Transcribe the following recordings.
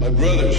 My brothers,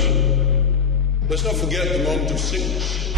let's not forget the moment of sickness.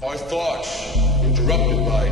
Our thoughts interrupted by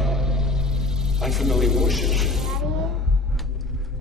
unfamiliar voices. Daddy,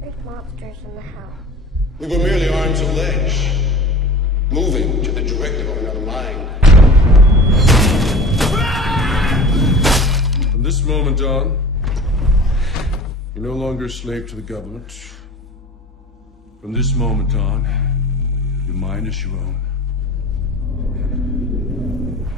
there's monsters in the house. We were merely arms and legs, moving to the directive of another mind. From this moment on, you're no longer a slave to the government. From this moment on, your mind is your own.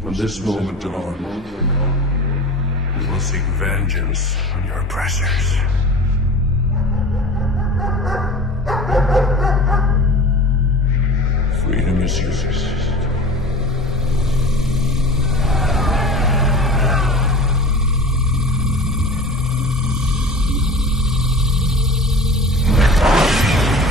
From this moment on, you will seek vengeance on your oppressors.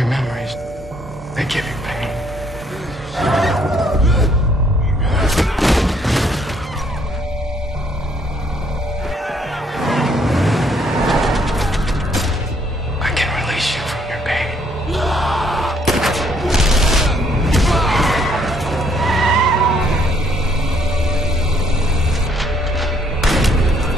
Your memories, they give you pain.